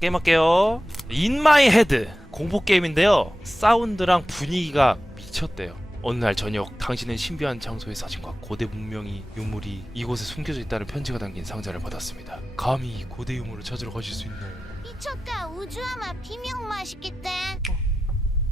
게임 할게요 In My Head 공포 게임인데요 사운드랑 분위기가 미쳤대요 어느 날 저녁 당신은 신비한 장소의 사진과 고대 문명이 유물이 이곳에 숨겨져 있다는 편지가 담긴 상자를 받았습니다 감히 이 고대 유물을 찾으러 가실 수 있나요? 미쳤다 우주아마 비명 맛있겠다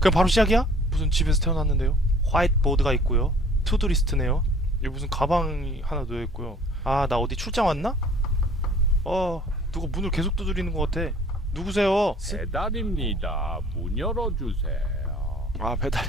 그냥 바로 시작이야? 무슨 집에서 태어났는데요? 화이트보드가 있고요. 투두리스트네요. 여기 무슨 가방이 하나 놓여 있고요. 아, 나 어디 출장 왔나? 어, 누가 문을 계속 두드리는 것 같아. 누구세요? 배달입니다. 문 열어주세요. 아, 배달.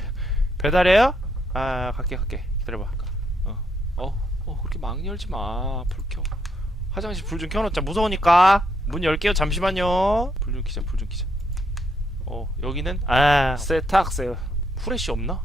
배달이에요? 아, 갈게, 갈게. 기다려봐. 어, 어, 어, 그렇게 막 열지 마. 불 켜. 화장실 불 좀 켜놓자. 무서우니까. 문 열게요. 잠시만요. 불 좀 켜자, 불 좀 켜자. 어, 여기는 아, 세탁세. 후레쉬 없나?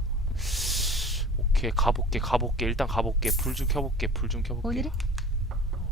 오케이, 가볼게, 가볼게. 일단 가볼게. 불 좀 켜볼게. 불 좀 켜볼게. 오늘은?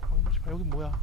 어, 여기 뭐야?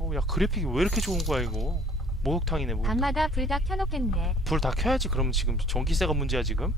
어, 야 그래픽이 왜 이렇게 좋은 거야 이거? 목욕탕이네 뭐. 밤마다 불 다 켜놓겠네. 불 다 켜야지. 그럼 지금 전기세가 문제야 지금?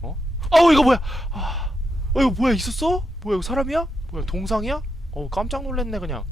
어? 어 이거 뭐야? 아, 어 이거 뭐야 있었어? 뭐야 이거 사람이야? 뭐야 동상이야? 어 깜짝 놀랐네 그냥.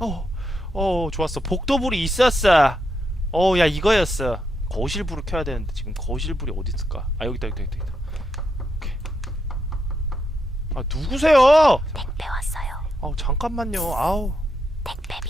어, 어 좋았어. 복도불이 있었어. 어 야 이거였어. 거실불을 켜야 되는데 지금 거실불이 어디 있을까? 아 여기다 여기다 여기다. 여기다. 오케이. 아 누구세요? 택배 왔어요 아우 잠깐만요. 아우. 택배 미후불입니다 이건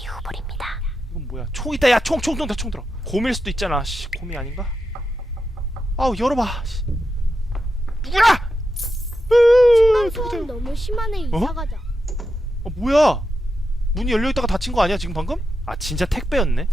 뭐야? 총 있다. 야, 총, 총, 총, 총 들어. 곰일 수도 있잖아. 씨, 곰이 아닌가? 아우, 열어봐. 씨. 누구야? 으, 누구세요? 너무 심하네 어? 이사 가자 어, 뭐야? 문이 열려 있다가 닫힌 거 아니야 지금 방금? 아, 진짜 택배였네.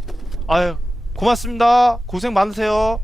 아유, 고맙습니다. 고생 많으세요.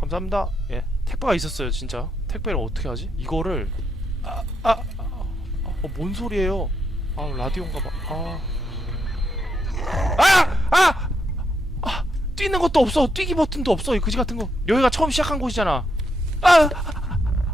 감사합니다. 예, 택배가 있었어요, 진짜. 택배를 어떻게 하지? 이거를 아, 아, 아, 아, 어, 뭔 소리예요? 아, 라디오인가 봐. 아. 아! 아! 아! 뛰는 것도 없어. 뛰기 버튼도 없어. 이 그지 같은 거. 여기가 처음 시작한 곳이잖아. 아! 아!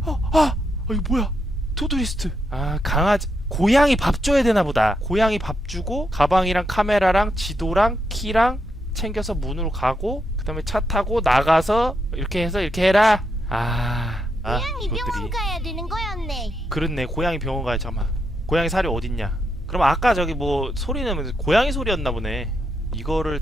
아! 아! 이거 뭐야? 투두리스트. 아, 강아지 고양이 밥 줘야 되나 보다. 고양이 밥 주고 가방이랑 카메라랑 지도랑 키랑 챙겨서 문으로 가고 그다음에 차 타고 나가서 이렇게 해서 이렇게 해라. 아. 아, 고양이 병원 이것들이. 가야 되는 거였네 그렇네. 고양이 병원 가야 잠깐. 고양이 살이 어딨냐? 그럼 아까 저기 뭐 소리 내면 고양이 소리였나 보네. 이거를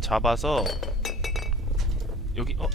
잡아서 여기 어.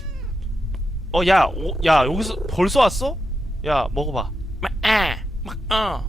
어, 야, 오, 야, 여기서 벌써 왔어? 야, 먹어봐. 막, 아, 막, 어.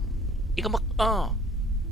이거 막, 어.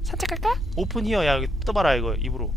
산책할까? 오픈 히어, 야, 여기 뜯어봐라, 이거, 입으로.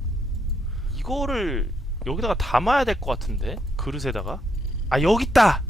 이거를 여기다가 담아야 될 것 같은데? 그릇에다가? 아, 여기 있다!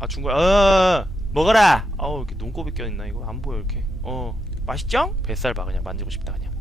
아, 준 거야. 어, 먹어라! 아우, 이렇게 눈곱이 껴있나, 이거? 안 보여, 이렇게. 어. 맛있죠? 뱃살 봐, 그냥 만지고 싶다, 그냥.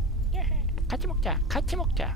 같이 먹자, 같이 먹자.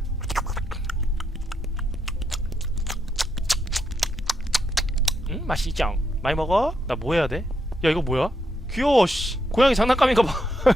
응? 맛있죠? 많이 먹어? 나 뭐 해야 돼? 야 이거 뭐야? 귀여워 씨 고양이 장난감인가 봐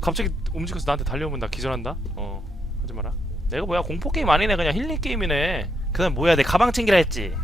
갑자기 움직여서 나한테 달려오면 나 기절한다? 어 하지 마라 내가 뭐야 공포 게임 아니네 그냥 힐링 게임이네 그 다음 뭐야 내 가방 챙기라 했지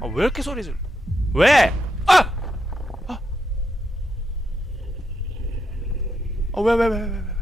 아 왜 이렇게 소리 질 왜? 아! 아! 아왜 왜왜 왜 왜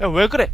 야 왜 그래?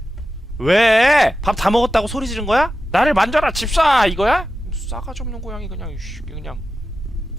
왜? 밥 다 먹었다고 소리 지른 거야? 나를 만져라 집사 이거야? 싸가지 없는 고양이 그냥 이씨, 그냥.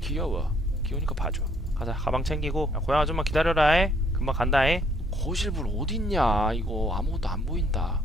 귀여워. 귀여우니까 봐줘. 가자 가방 챙기고. 야, 고양 아줌마 기다려라 해. 금방 간다 해. 거실불 어딨냐? 이거 아무것도 안 보인다.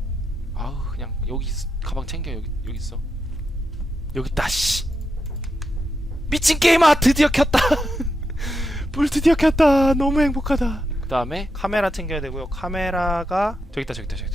아우 그냥 여기 있, 가방 챙겨. 여기 여기 있어. 여기 있다 씨. 미친 게임아 드디어 켰다. 불 드디어 켰다. 너무 행복하다. 그 다음에 카메라 챙겨야 되고요. 카메라가 저기 있다 저기 있다 저기.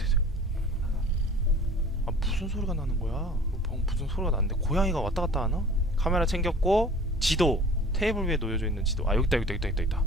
아 무슨 소리가 나는 거야? 어, 방금 무슨 소리가 나는데? 고양이가 왔다 갔다 하나? 카메라 챙겼고 지도 테이블 위에 놓여져 있는 지도. 아 여기 있다 여기 있다 여기 있다, 여기 있다.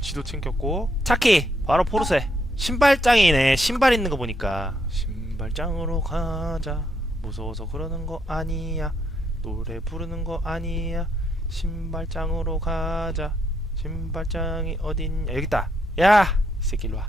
지도 챙겼고 차키 바로 포르쉐. 신발장이네. 신발 있는 거 보니까. 신발장으로 가자. 무서워서 그러는 거 아니야. 노래 부르는 거 아니야. 신발장으로 가자 신발장이 어딨냐 여기 있다. 야 이 새끼 일로 와.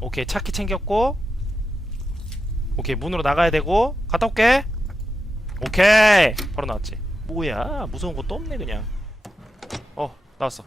오케이 차키 챙겼고 오케이 문으로 나가야 되고 갔다 올게. 오케이 바로 나왔지. 뭐야 무서운 것도 없네 그냥. 어 나왔어.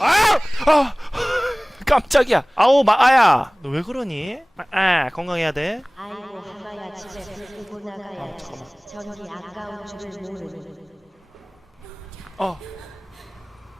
아! 아! 깜짝이야. 아우 마아야. 너 왜 그러니? 아 건강해야 돼. 아이고 하마야 집에 아, 나가야지 잠깐만. 전기 아까운 줄을 모르니 아,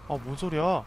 아, 뭔 소리야?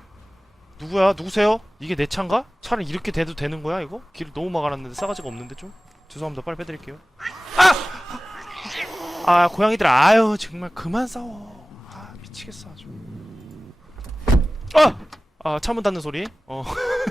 누구야? 누구세요? 이게 내 차인가? 차를 이렇게 대도 되는 거야 이거? 길을 너무 막아놨는데 싸가지가 없는데 좀? 죄송합니다 빨리 빼드릴게요 아! 아 고양이들 아유 정말 그만 싸워 아 미치겠어 아주 아! 아 차 문 닫는 소리 어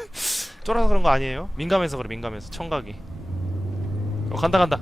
쫄아서 그런 거 아니에요 민감해서 그래 민감해서 청각이 어 간다 간다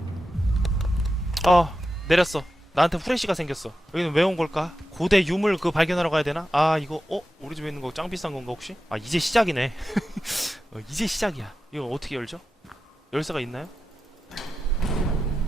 어 내렸어 나한테 후레쉬가 생겼어. 여기는 왜 온 걸까? 고대 유물 그 발견하러 가야 되나? 아 이거 어? 우리 집에 있는 거 짱 비싼 건가 혹시? 아 이제 시작이네. 어, 이제 시작이야. 이거 어떻게 열죠? 열쇠가 있나요?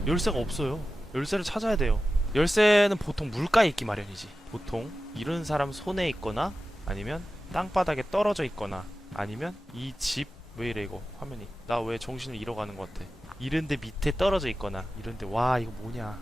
열쇠가 없어요. 열쇠를 찾아야 돼요. 열쇠는 보통 물가에 있기 마련이지. 보통 이런 사람 손에 있거나 아니면 땅바닥에 떨어져 있거나 아니면 이 집 왜 이래 이거? 화면이. 나 왜 정신을 잃어가는 것 같아? 이런데 밑에 떨어져 있거나 이런데. 와 이거 뭐냐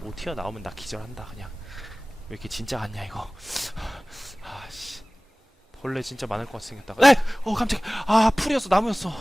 뭐 튀어나오면 나 기절한다 그냥. 왜 이렇게 진짜 같냐 이거. 아씨. 벌레 진짜 많을 것 같이 생겼다 에! 어 깜짝이야. 아 풀이었어 나무였어.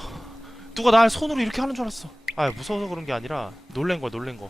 누가 날 손으로 이렇게 하는 줄 알았어. 아 무서워서 그런 게 아니라 놀란 거야 놀란 거.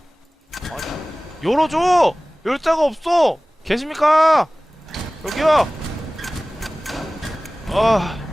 아니, 열어줘! 열쇠가 없어! 계십니까? 여기요! 아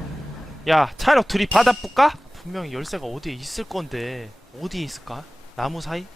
야 차력 둘이 받아 볼까? 분명히 열쇠가 어디에 있을 건데. 어디에 있을까? 나무 사이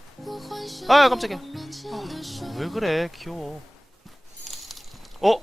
아 깜짝이야. 아, 왜 그래? 귀여워. 어?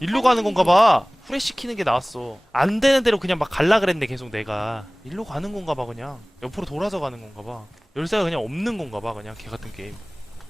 일로 가는 건가 봐. 후레쉬 키는 게 나왔어. 안 되는 대로 그냥 막 갈라 그랬네 계속 내가. 일로 가는 건가 봐 그냥. 옆으로 돌아서 가는 건가 봐. 열쇠가 그냥 없는 건가 봐 그냥 개 같은 게임.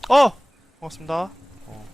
어! 반갑습니다. 어.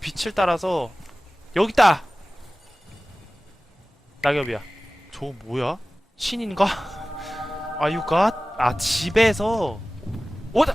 빛을 따라서 여기 있다! 낙엽이야. 저 뭐야? 신인가? 아유가? 아 집에서 오다!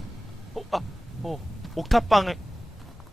어, 아, 어, 옥탑방에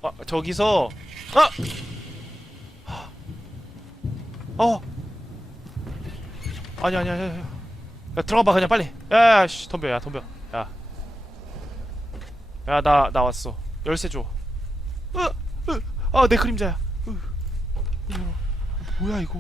아, 저기서 아! 어! 아니 아니 아니 아니. 야 들어가봐 그냥 빨리. 야씨 덤벼 야 덤벼. 야 야 나 나 왔어. 열쇠 줘. 아내 그림자야. 으, 이거 뭐야 이거?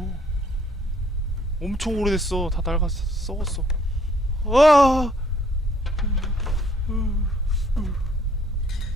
엄청 오래됐어. 다 낡았어 썩었어. 와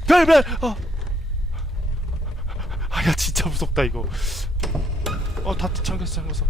별별 어. 아야 진짜 무섭다 이거. 어다 잠겼어 잠겼어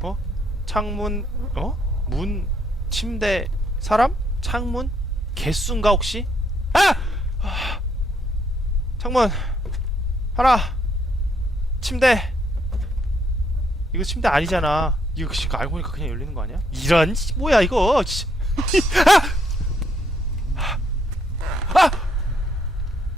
어? 창문 어? 문 침대 사람? 창문? 개수인가 혹시? 아! 아! 창문. 하나. 침대. 이거 침대 아니잖아. 이거 씨, 알고 보니까 그냥 열리는 거 아니야? 이런 씨, 뭐야 이거? 씨. 아! 아!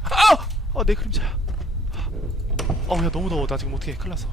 아! 어, 내 그림자야. 어, 야, 너무 더워. 나 지금 어떻게 해? 큰일 났어.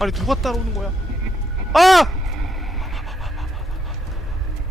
아니, 누가 따라오는 거야? 아!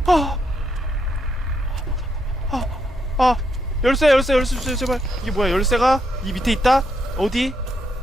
아! 아! 아! 열쇠, 열쇠, 열쇠 주세요, 제발. 이게 뭐야? 열쇠가 이 밑에 있다? 어디?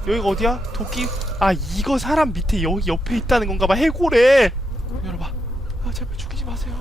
여기가 어디야? 도끼? 아, 이거 사람 밑에 여기 옆에 있다는 건가 봐. 해골에. 열어봐. 아, 제발 죽이지 마세요.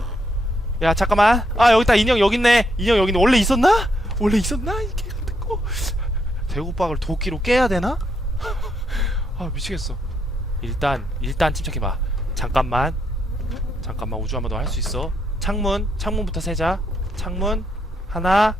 야 잠깐만. 아 여기다 인형 여기 있네. 인형 여기 있네. 원래 있었나? 원래 있었나? 같은 거? 대구박을 도끼로 깨야 되나? 아 미치겠어. 일단 일단 침착해봐. 잠깐만. 잠깐만 우주 한번 더 할 수 있어. 창문 창문부터 세자. 창문 하나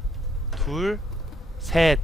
둘셋.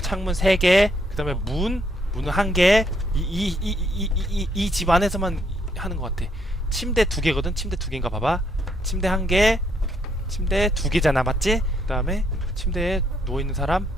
창문 세 개 그 다음에 문 문은 한개이 이 이 이 이 이 집 안에서만 하는 것 같아 침대 두 개거든 침대 두 개인가 봐봐 침대 한 개, 침대 두 개잖아, 맞지? 그 다음에 침대에 누워 있는 사람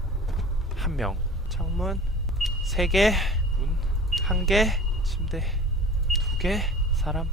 한 명. 창문 세 개, 문 한 개, 침대 두 개, 사람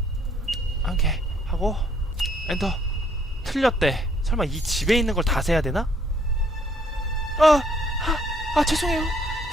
한 개 하고 엔터. 틀렸대. 설마 이 집에 있는 걸 다 세야 되나? 아, 아, 아 죄송해요.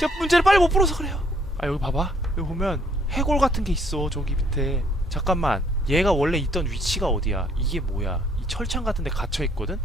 제가 문제를 빨리 못 풀어서 그래요. 아 여기 봐봐. 여기 보면 해골 같은 게 있어. 저기 밑에. 잠깐만. 얘가 원래 있던 위치가 어디야? 이게 뭐야? 이 철창 같은 데 갇혀 있거든?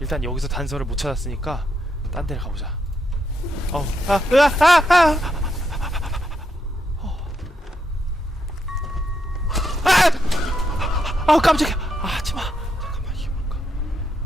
일단 여기서 단서를 못 찾았으니까 딴 데를 가보자. 어, 아, 으아, 아, 아! 어. 아! 아, 깜짝이야. 아, 하지 마. 잠깐만, 이게 뭘까?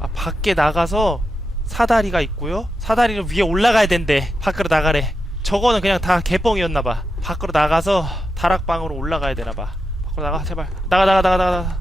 아, 밖에 나가서 사다리가 있고요. 사다리를 위에 올라가야 된대. 밖으로 나가래. 저거는 그냥 다 개뻥이었나 봐. 밖으로 나가서 다락방으로 올라가야 되나 봐. 밖으로 나가 제발. 나가 나가 나가 나가 나가.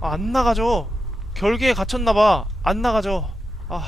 아, 안 나가죠. 결계에 갇혔나봐. 안 나가죠. 아.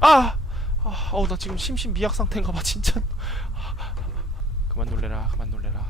아! 아, 어, 나 지금 심신 미약 상태인가봐, 진짜. 그만 놀래라 그만 놀래라.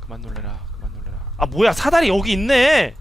그만 놀래라 그만 놀래라. 아 뭐야 사다리 여기 있네.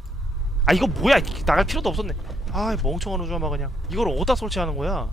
아 이거 뭐야? 나갈 필요도 없었네. 아이 멍청한 우주아마 그냥. 이걸 어디다 설치하는 거야?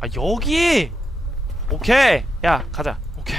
아 여기! 오케이! 야 가자. 오케이.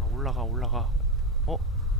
아, 올라가 올라가. 어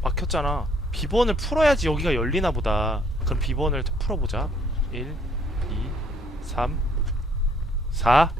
막혔잖아. 비번을 풀어야지 여기가 열리나 보다. 그럼 비번을 풀어보자. 1 2 3 4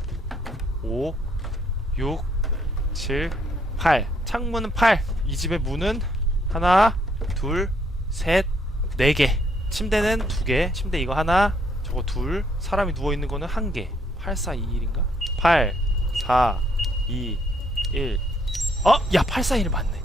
5 6 7 8 창문은 8이 집의 문은 하나 둘셋네개. 침대는 두개. 침대 이거 하나 저거 둘. 사람이 누워있는 거는 한개. 8 4 2 1인가? 8 4 2 1 어? 야 8 4 1 맞네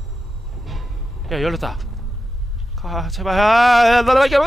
야 열렸다 가 제발 아, 야, 나나게 어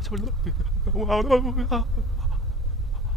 제발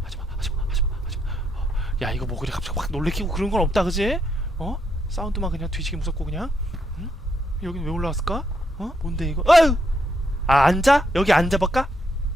하지마 하지마 하지마 하지마 야 이거 뭐 그래 갑자기 확 놀래키고 그런 건 없다 그지? 어? 사운드만 그냥 뒤지게 무섭고 그냥 응? 여긴 왜 올라왔을까? 어? 뭔데 이거? 아유! 아 앉아? 여기 앉아볼까?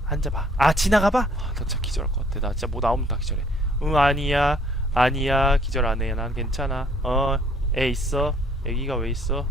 앉아봐 아 지나가봐? 아, 나 진짜 기절할 것 같아 나 진짜 뭐 나오면 다 기절해 응 아니야 아니야 기절 안해 난 괜찮아 어 애 있어? 애기가 왜 있어?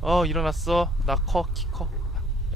어 일어났어. 나 커 키 커.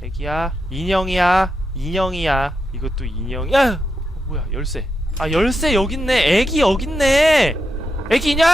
애기야. 인형이야. 인형이야. 이것도 인형이야! 어, 뭐야 열쇠. 아 열쇠 여기 있네. 애기 여기 있네. 애기 인형!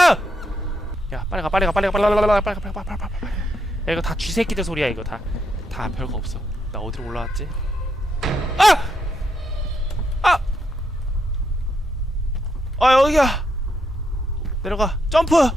야 빨리 가 빨리 가 빨리 가 빨리 가 빨리 가 빨리 가 빨리 가 빨리 가 빨리 가 야 이거 다 쥐새끼들 소리야 이거 다. 다 별거 없어. 나 어디로 올라왔지? 아! 아! 아 여기야! 내려가. 점프! 아,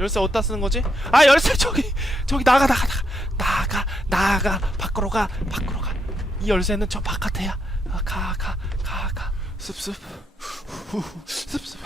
열쇠 어디다 쓰는 거지? 아 열쇠 저기 저기 나가 나가 나가. 나가 나가. 밖으로 가 밖으로 가 이 열쇠는 저 바깥에야. 아, 가가 가가. 습습. 후, 습습.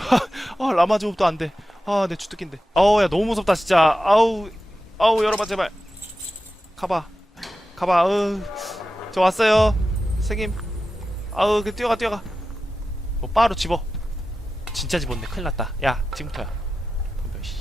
아 라마즈 호흡도 안돼. 아내 주특기인데. 아우 야 너무 무섭다 진짜. 아우 아우 열어봐 제발. 가봐. 가봐. 아우 저 왔어요. 선생님. 아우 그 뛰어가 뛰어가. 뭐 바로 집어. 진짜 집었네. 큰일 났다. 야 지금부터야 덤벼 씨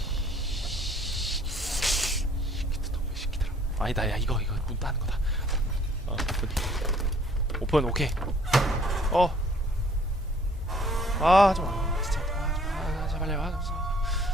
새끼들 덤벼 이 새끼들 아 아니다. 야 이거 이거 문 따는 거다. 어 오픈 오픈 오케이. 어. 아, 좀, 아, 진짜, 아, 좀, 아, 제발요, 아, 좀,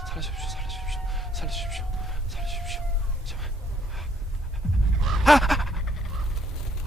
살려주십시오, 살려주십시오, 살려주십시오, 살려주십시오, 제발. 아,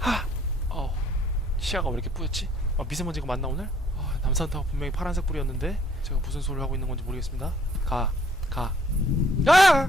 아, 아, 어, 시야가 왜 이렇게 뿌옇지? 아, 미세먼지가 맞나 오늘? 아, 남산타워 분명히 파란색 불이었는데 제가 무슨 소리를 하고 있는 건지 모르겠습니다. 가, 가. 아!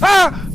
아!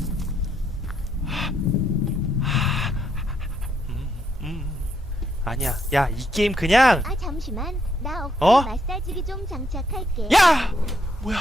아니야. 야, 이 게임 그냥 아 잠시만 나 어깨 어? 마사지기 좀 장착할게 야! 뭐야?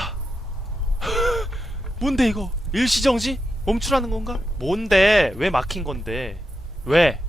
뭔데 이거? 일시정지? 멈추라는 건가? 뭔데? 왜 막힌 건데? 왜?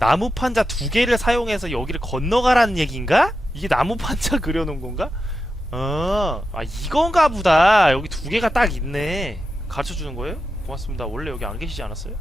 나무 판자 두 개를 사용해서 여기를 건너가라는 얘기인가? 이게 나무 판자 그려놓은 건가? 어, 아 이건가 보다. 여기 두 개가 딱 있네. 가르쳐 주는 거예요? 고맙습니다. 원래 여기 안 계시지 않았어요?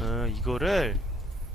어, 이거를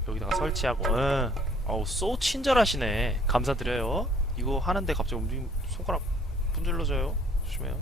여기다가 설치하고, 어, 어우, 쏘 친절하시네. 감사드려요. 이거 하는데 갑자기 움직임 손가락 분질러져요. 조심해요.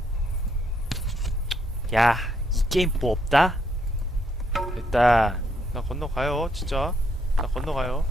야, 이 게임 뭐 없다? 일단 나 건너가요, 진짜. 나 건너가요.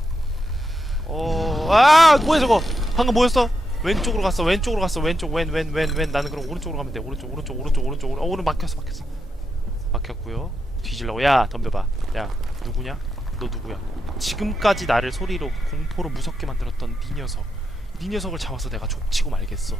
어, 아, 뭐야 저거? 방금 뭐였어? 왼쪽으로 갔어, 왼쪽으로 갔어, 왼쪽, 왼, 왼, 왼, 왼. 나는 그럼 오른쪽으로 가면 돼. 오른쪽, 오른쪽, 오른쪽, 오른쪽, 오른. 어, 오른 막혔어, 막혔어. 막혔고요. 뒤질라고. 야, 덤벼봐. 야, 누구냐? 너 누구야? 지금까지 나를 소리로 공포로 무섭게 만들었던 네 녀석. 네 녀석을 잡아서 내가 족치고 말겠어.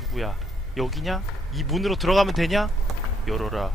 누구야? 여기냐? 이 문으로 들어가면 되냐? 열어라.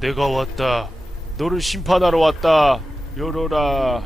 내가 왔다. 너를 심판하러 왔다. 열어라.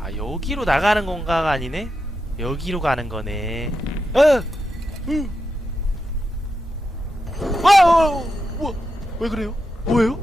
아 여기로 나가는 건가가 아니네? 여기로 가는 거네. 아! 어, 뭐? 왜 그래요? 뭐예요?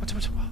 아 제발 제발.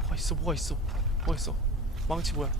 뭐가 있어? 뭐가 있어? 뭐가 있어? 망치 뭐야?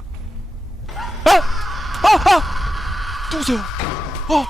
아! 아! 아! 누구세요? 어!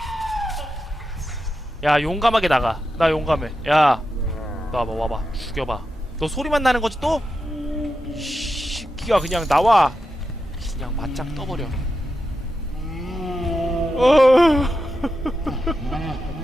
야 용감하게 나가. 나 용감해. 야, 나 와봐. 죽여봐. 너 소리만 나는 거지 또? 이 새끼가 그냥 나와. 그냥 맞짱 떠버려.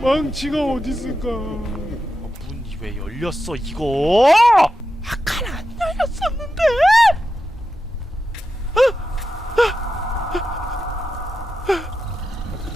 망치가 어디 있을까? 어, 문이 왜 열렸어 이거? 아까는 안 열렸었는데?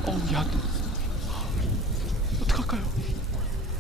어우 야 어떡할까요?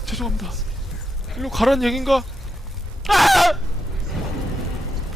죄송합니다. 일로 가란 얘긴가? 아!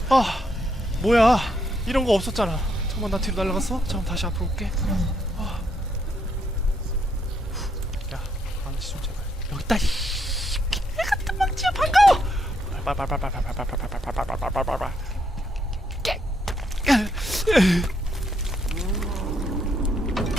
아, 뭐야? 이런 거 없었잖아. 잠깐만 나 뒤로 날아갔어? 잠깐 다시 앞으로 올게. 아. 야, 망치 좀 제발. 여기 있다. 이 개같은 망치야 반가워.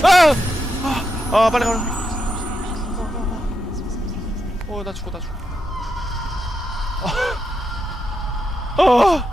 아! 아, 아. 어. 아, 아?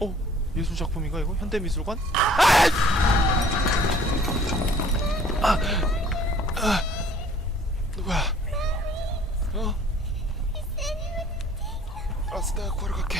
어? 아! 아, 아, 누구야? 어? 알았어, 내가 구하러 갈게.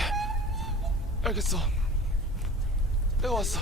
알겠어. 내가 왔어.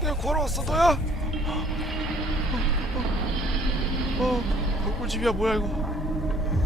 내가 걸어왔어 너야? 어, 어, 꿀집이야 뭐야 이거?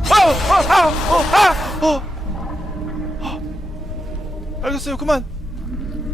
아, 아, 아, 어, 아, 어. 아, 알겠어요 그만.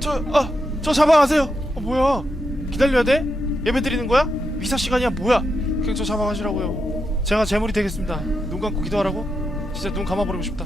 저, 아, 저 잡아가세요. 어, 뭐야? 기다려야 돼? 예배 드리는 거야? 미사 시간이야 뭐야? 그냥 저 잡아가시라고요. 제가 재물이 되겠습니다. 눈 감고 기도하라고? 진짜 눈 감아버리고 싶다.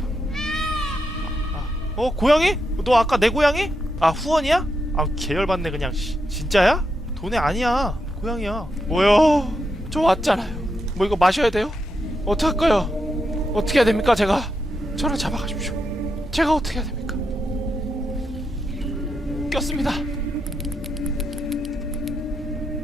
아, 어 고양이? 너 아까 내 고양이? 아 후원이야? 아 계열받네 그냥 씨. 진짜야? 돈에 아니야 고양이야 뭐요? 저 왔잖아요 뭐 이거 마셔야 돼요? 어떡할까요? 어떻게 해야 됩니까 제가 저를 잡아가십시오 제가 어떻게 해야 됩니까? 꼈습니다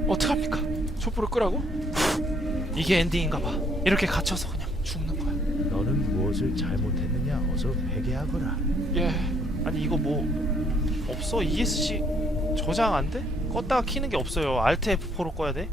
어떡합니까? 촛불을 끄라고? 이게 엔딩인가 봐. 이렇게 갇혀서 그냥 죽는 거야. 너는 무엇을 잘못했느냐? 어서 회개하거라. 예. 아니 이거 뭐 없어? ESC 저장 안 돼? 껐다가 키는 게 없어요. Alt F4로 꺼야 돼?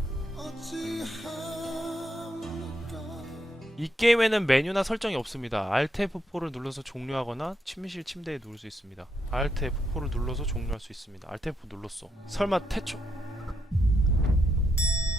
이 게임에는 메뉴나 설정이 없습니다. Alt F4를 눌러서 종료하거나 침실 침대에 누를 수 있습니다. Alt F4를 눌러서 종료할 수 있습니다. Alt F4 눌렀어. 설마 태초?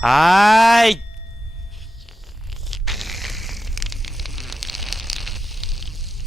아이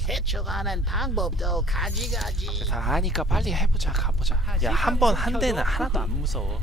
해촉하는 방법도 가지가지. 다 아니까 빨리 해보자 가보자. 야 한 번 한 대는 하나도 안 무서워.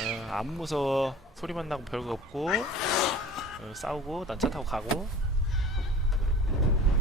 어, 안 무서워. 소리만 나고 별거 없고. 어, 싸우고 난 차 타고 가고.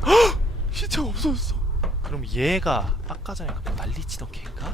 헉! 시체가 없어졌어. 그럼 얘가 아까 전에 뭐 난리치던 걔인가?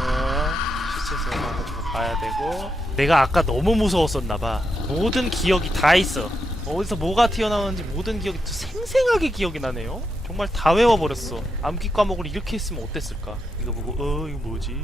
어, 시체 세워가지고 봐야 되고. 내가 아까 너무 무서웠었나봐. 모든 기억이 다 있어 어디서 뭐가 튀어나오는지 모든 기억이 또 생생하게 기억이 나네요. 정말 다 외워버렸어. 암기 과목을 이렇게 했으면 어땠을까? 이거 보고 어 이거 뭐지?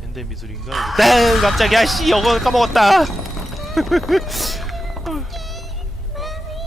덴데 미술인가? 네 깜짝이야 씨 이거 까먹었다.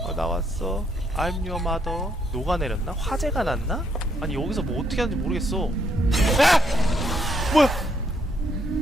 어, 나왔어. I'm your mother. 녹아내렸나? 화재가 났나? 아니 여기서 뭐 어떻게 하는지 모르겠어. 아! 뭐야?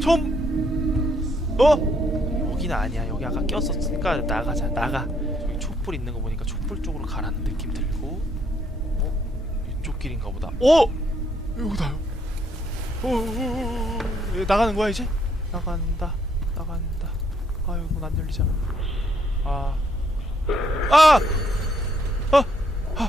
처음! 어? 여기는 아니야. 여기 아까 꼈었으니까 나가자 나가 촛불 있는 거 보니까 촛불 쪽으로 가라는 느낌 들고 어? 이쪽 길인가 보다 어, 어. 얘 나가는 거야 이제? 나간다 나간다 아유 이건 안 열리잖아 아 아! 아! 아!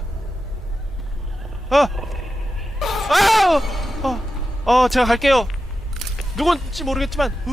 아! 아! 아! 어 제가 갈게요 누군지 모르겠지만 으.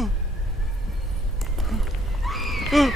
으.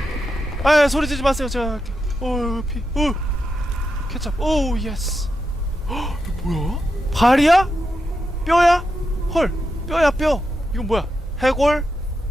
아 소리 지지 마세요 제가 할게 어 피. 어. 케찹 오 예스 헉, 뭐야? 발이야? 뼈야? 헐 뼈야 뼈 이건 뭐야? 해골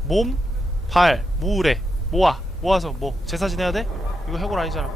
몸발 무울에 모아 모아서 뭐 제사 지내야 돼? 이거 해골 아니잖아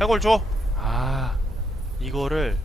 해골 줘 아 이거를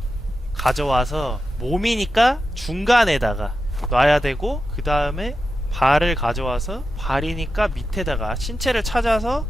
가져와서 몸이니까 중간에다가 놔야 되고 그 다음에 발을 가져와서 발이니까 밑에다가 신체를 찾아서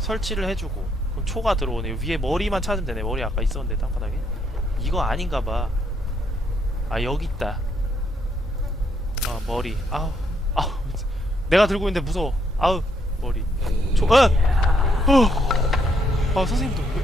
설치를 해주고 초가 들어오네 위에 머리만 찾으면 되네. 머리 아까 있었는데 땅바닥에. 이거 아닌가봐. 아 여기 있다. 아 머리. 아우 아우 내가 들고 있는데 무서워. 아우 머리. 초 어! 어! 아 선생님도 왜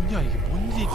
뭐냐 이게 뭔 일이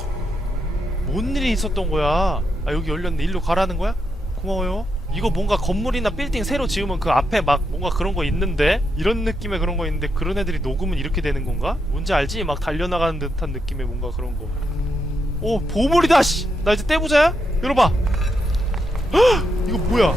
뭔 일이 있었던 거야? 아 여기 열렸네. 일로 가라는 거야? 고마워요 이거 뭔가 건물이나 빌딩 새로 지으면 그 앞에 막 뭔가 그런 거 있는데 이런 느낌의 그런 거 있는데 그런 애들이 녹으면 이렇게 되는 건가? 뭔지 알지? 막 달려나가는 듯한 느낌의 뭔가 그런 거. 오 보물이다 씨. 나 이제 떼보자야. 열어봐. 헉! 이거 뭐야?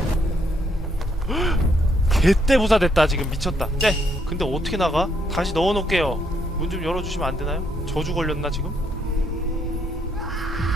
개떼부자 됐다 지금 미쳤다. 쟤. 근데 어떻게 나가? 다시 넣어놓을게요. 문 좀 열어주시면 안 되나요? 저주 걸렸나 지금?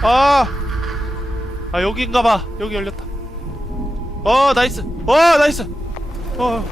아. 아 여기인가봐. 여기 열렸다. 어 나이스. 어 나이스. 어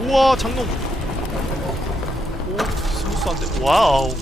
우와 장롱. 오 스무스 안돼. 와우.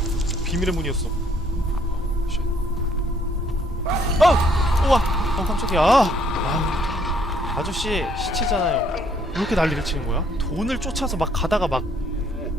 비밀의 문이었어. 어 우와. 어 깜짝이야. 아, 아저씨 시체잖아요. 왜 이렇게 난리를 치는 거야? 돈을 쫓아서 막 가다가 막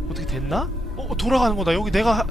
어떻게 됐나? 어, 어 돌아가는 거다. 여기 내가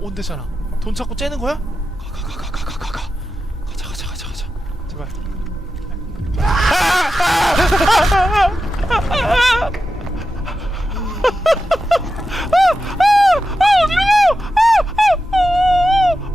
온대잖아. 돈 찾고 째는 거야? 가 가 가 가 가 가가. 가자 가자 가자 가자. 제발.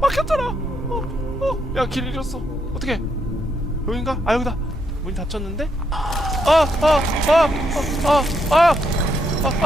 막혔잖아. 어, 어, 야, 길 잃었어. 어떻게? 여긴가? 아, 여기다. 문이 닫혔는데? 아, 아, 아, 아, 아, 아, 아, 아, 아,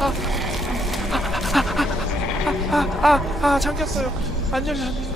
아, 아, 아, 아, 잠겼어요. 안 열려, 안 열려.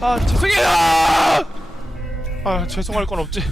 아, 죄송해요. 아, 죄송할 건 없지.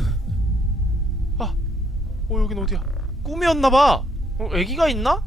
아, 어, 여긴 어디야? 꿈이었나봐. 어, 애기가 있나?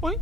어이?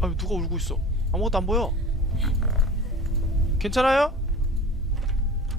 아 누가 울고 있어 아무것도 안 보여 괜찮아요?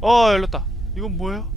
어 열렸다 이건 뭐예요?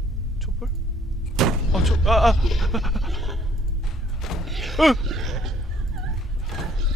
촛불? 아 저 아, 아. 으.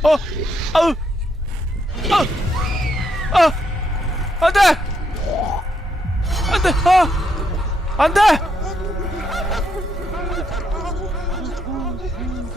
어 아으 아 아! 안 돼 안 돼 아 안 돼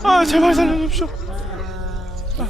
아 제발 살려주십시오 아,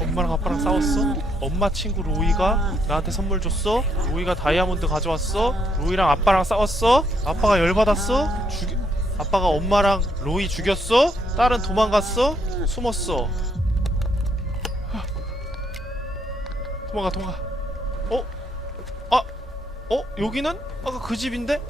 엄마랑 아빠랑 싸웠어? 엄마 친구 로이가 나한테 선물 줬어? 로이가 다이아몬드 가져왔어? 로이랑 아빠랑 싸웠어? 아빠가 열받았어? 죽 아빠가 엄마랑 로이 죽였어? 딸은 도망갔어? 숨었어 아. 도망가 도망가 어? 아? 어? 여기는? 아까 그 집인데?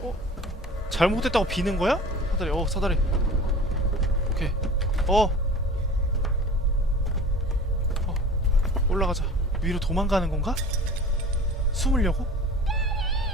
어? 잘못했다고 비는 거야? 사다리 어 사다리 오케이 어. 어 올라가자 위로 도망가는 건가? 숨으려고?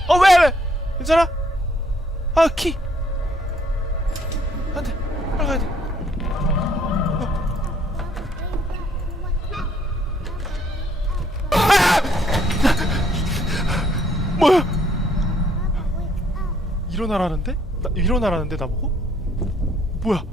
어 왜 왜? 괜찮아? 아 키 안돼 빨리 가야 돼 아! 뭐야 일어나라는데? 나 일어나라는데 나보고? 뭐야?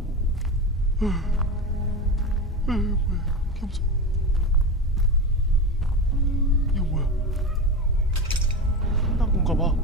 으, 으, 뭐야? 개 무서워. 이거 뭐야? 끝난 건가 봐.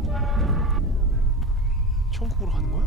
천국으로 가는 거야?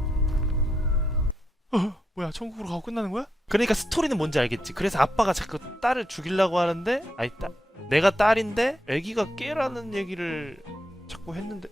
어, 뭐야? 천국으로 가고 끝나는 거야? 그러니까 스토리는 뭔지 알겠지. 그래서 아빠가 자꾸 딸을 죽이려고 하는데, 아니 딸, 내가 딸인데 아기가 깨라는 얘기를 자꾸 했는데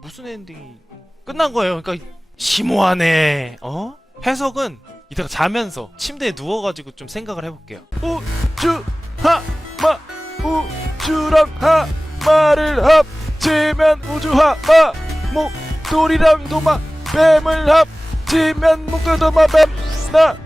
무슨 엔딩이 끝난 거예요. 그러니까 심오하네. 어? 해석은 이따가 자면서 침대에 누워가지고 좀 생각을 해볼게요. 우주 하마 우주랑 하마를 합치면 우주 하마 목돌이랑 도마 뱀을 합치면 목돌 도마 뱀나